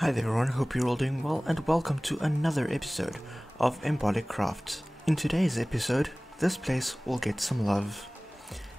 Hi there everyone, hope you're all doing well and welcome to another episode of Embolic Crafts. In today's episode, this place will get some love.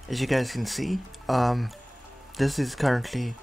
As you guys can see, um, this is currently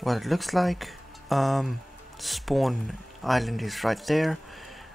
what it looks like. Um, spawn island is right there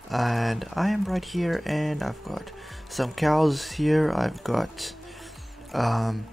and I am right here and I've got some cows here, I've got um,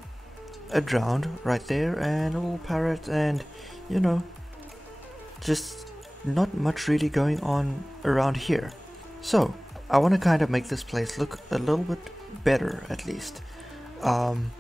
a drowned right there and a little parrot and you know just not much really going on around here. So, I want to kind of make this place look a little bit better at least. Um,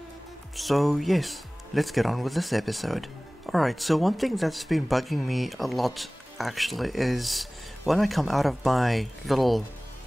so yes, let's get on with this episode. Alright, so one thing that's been bugging me a lot actually is when I come out of my little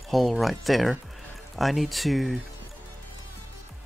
hole right there, I need to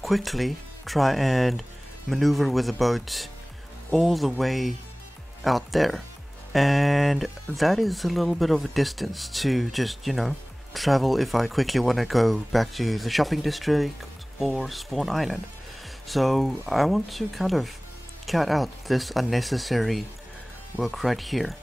quickly try and maneuver with the boat all the way out there and that is a little bit of a distance to just you know travel if I quickly want to go back to the shopping district or spawn island. So I want to kind of cut out this unnecessary work right here.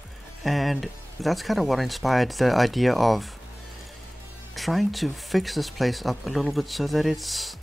And that's kind of what inspired the idea of trying to fix this place up a little bit so that it's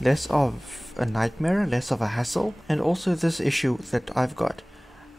less of a nightmare, less of a hassle, and also this issue that I've got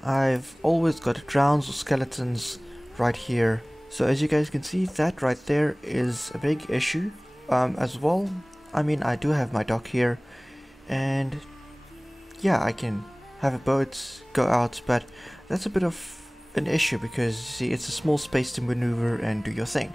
I've always got drowns or skeletons right here. So as you guys can see, that right there is a big issue um, as well. I mean, I do have my dock here and yeah, I can have a boat go out, but that's a bit of an issue because see, it's a small space to maneuver and do your thing.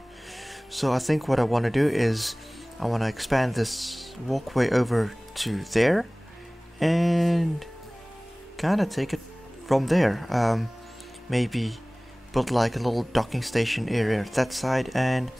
So I think what I want to do is I want to expand this walkway over to there and kind of take it from there um, maybe build like a little docking station area at that side and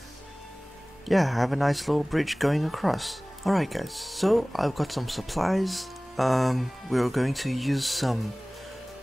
yeah have a nice little bridge going across. Alright guys so I've got some supplies. Um, we're going to use some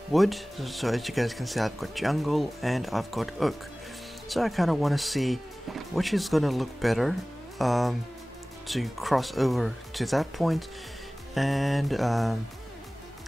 wood. So as you guys can see I've got jungle and I've got oak. So I kind of want to see which is gonna look better um, to cross over to that point and um,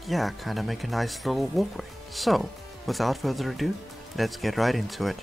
yeah, kind of make a nice little walkway. So, without further ado, let's get right into it.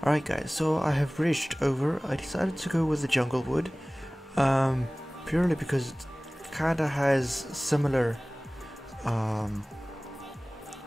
Alright guys, so I have bridged over. I decided to go with the jungle wood. Um, purely because it kinda has similar um,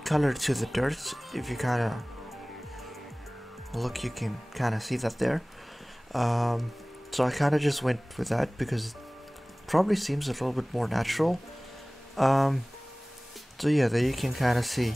color to the dirt. If you kinda look, you can kinda see that there. Um, so I kinda just went with that because it probably seems a little bit more natural. Um, so yeah, there you can kinda see.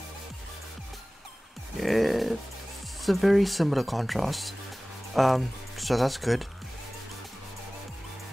Yeah, it's a very similar contrast. Um, so that's good.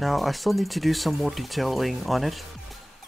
Now I still need to do some more detailing on it.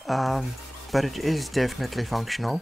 Um, but it is definitely functional.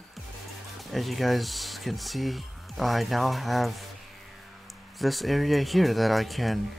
As you guys can see, I now have this area here that I can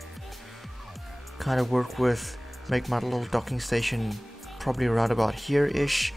kind of work with, make my little docking station probably around about here-ish,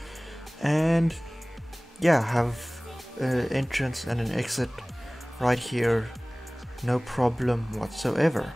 and yeah, have an entrance and an exit right here no problem whatsoever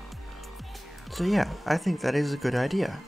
so yeah I think that is a good idea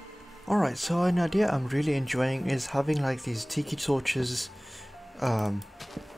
Alright, so an idea I'm really enjoying is having like these tiki torches um,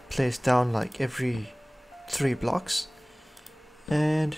placed down like every three blocks. And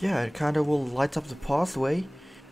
yeah, it kind of will light up the pathway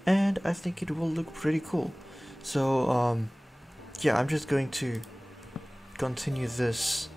and I think it will look pretty cool. So um, yeah, I'm just going to continue this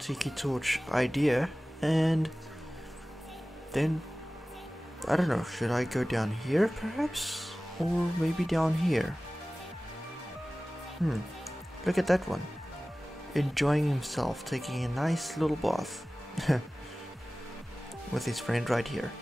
tiki torch idea and then I don't know, should I go down here perhaps? Or maybe down here? Hmm, look at that one. Enjoying himself, taking a nice little bath. With his friend right here.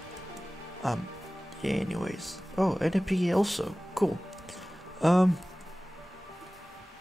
Um, yeah, anyways. Oh, and a piggy also. Cool. Um,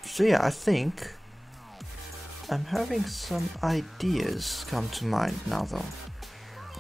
so yeah, I think I'm having some ideas come to mind now though.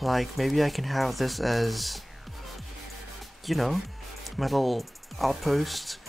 Like maybe I can have this as, you know, metal outpost,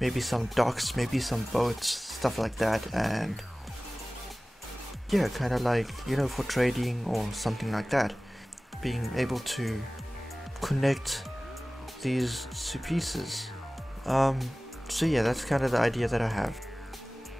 maybe some docks, maybe some boats, stuff like that and yeah, kind of like, you know, for trading or something like that. Being able to connect these two pieces. Um, so yeah, that's kind of the idea that I have.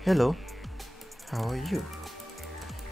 Hello, how are you?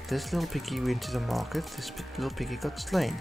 This little piggy went to the market, this little piggy got slain.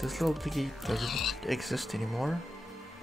This little piggy doesn't exist anymore,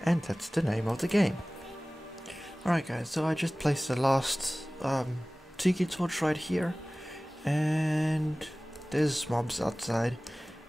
and that's the name of the game. Alright guys, so I just placed the last um, tiki torch right here, and there's mobs outside.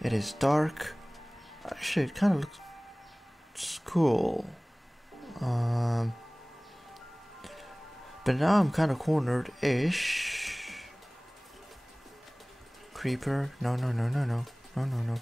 It is dark. Actually, it kind of looks cool. Um, but now I'm kind of cornered-ish. Creeper. No, no, no, no, no. No, no, no.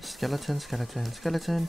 Skeleton, skeleton, skeleton.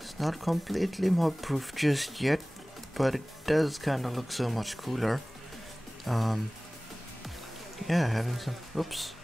It's not completely mob-proof just yet, but it does kind of look so much cooler. Um, yeah, having some... Oops.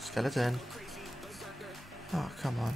Skeleton. Oh, come on.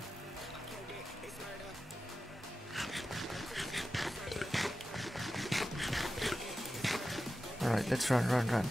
Let's run, run, run.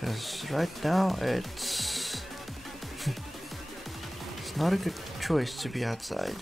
Because right now it's... it's not a good choice to be outside.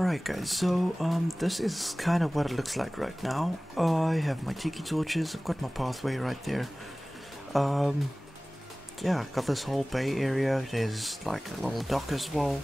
Alright guys, so um, this is kind of what it looks like right now. I have my tiki torches, I've got my pathway right there. Um, yeah, got this whole bay area, there's like a little dock as well.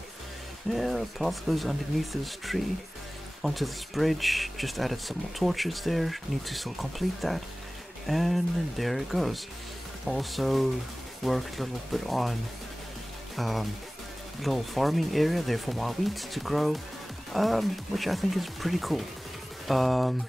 Yeah, the path goes underneath this tree onto this bridge, just added some more torches there, need to still complete that. And then there it goes. Also worked a little bit on um, little farming area there for my wheat to grow um, which I think is pretty cool. Um,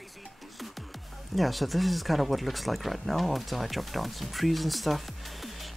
yeah, so this is kind of what it looks like right now after I chopped down some trees and stuff.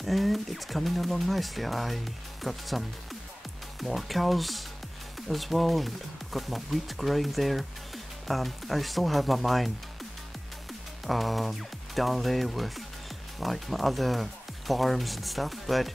And it's coming along nicely. I got some more cows as well and got my wheat growing there. Um, I still have my mine um, down there with like my other farms and stuff, but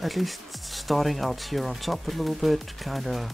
at least starting out here on top a little bit kind of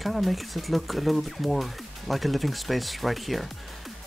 kind of makes it look a little bit more like a living space right here.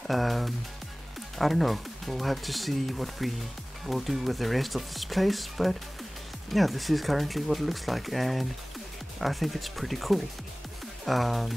Um, I don't know, we'll have to see what we will do with the rest of this place, but yeah, this is currently what it looks like, and I think it's pretty cool. Um,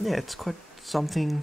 yeah, it's quite something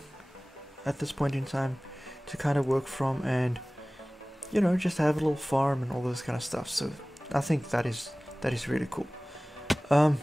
at this point in time to kind of work from and you know just have a little farm and all this kind of stuff so I think that is that is really cool um,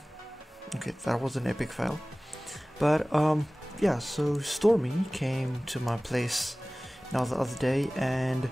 okay, that was an epic fail. But um, yeah, so Stormy came to my place now the other day and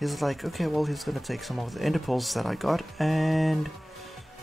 he's like, okay, well, he's gonna take some of the ender that I got and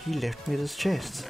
he left me this chest.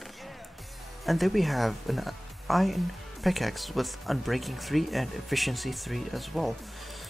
And there we have an iron pickaxe with unbreaking 3 and efficiency 3 as well.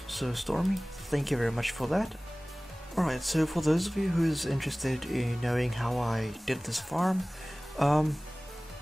So Stormy, thank you very much for that. Alright, so for those of you who's interested in knowing how I did this farm, um,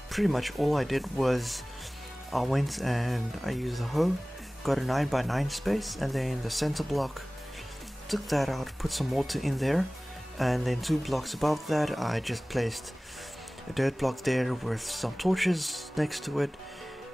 pretty much all I did was I went and I used a hoe, got a 9x9 space, and then the center block, took that out, put some water in there, and then two blocks above that I just placed a dirt block there with some torches next to it,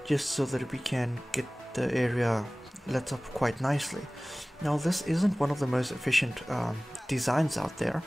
just so that we can get the area lit up quite nicely. Now this isn't one of the most efficient um, designs out there.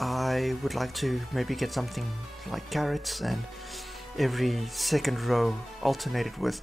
I would like to maybe get something like carrots and every second row alternated with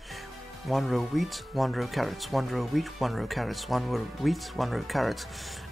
one row wheat, one row carrots, one row wheat, one row carrots, one row wheat, one row carrots.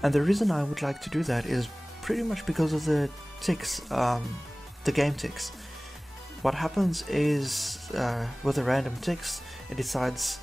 And the reason I would like to do that is pretty much because of the ticks, um, the game ticks. What happens is uh, with the random ticks, it decides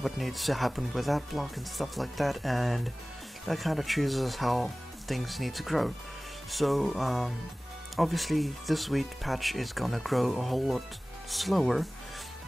what needs to happen with that block and stuff like that and that kind of chooses how things need to grow so um, obviously this wheat patch is gonna grow a whole lot slower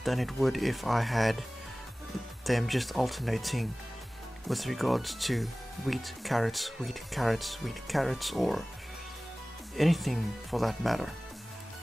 than it would if I had them just alternating with regards to wheat, carrots, wheat, carrots, wheat, carrots or anything for that matter.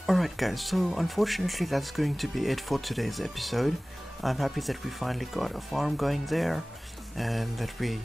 Alright guys, so unfortunately that's going to be it for today's episode. I'm happy that we finally got a farm going there and that we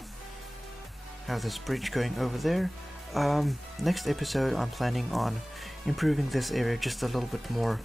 have this bridge going over there. Um, next episode I'm planning on improving this area just a little bit more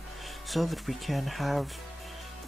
so that we can have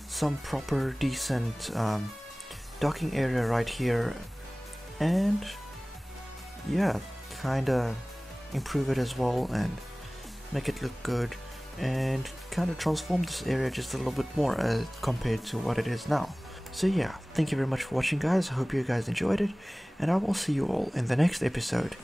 some proper decent um, docking area right here and yeah kinda improve it as well and make it look good and kind of transform this area just a little bit more as compared to what it is now. So yeah, thank you very much for watching guys, I hope you guys enjoyed it, and I will see you all in the next episode.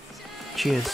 Cheers!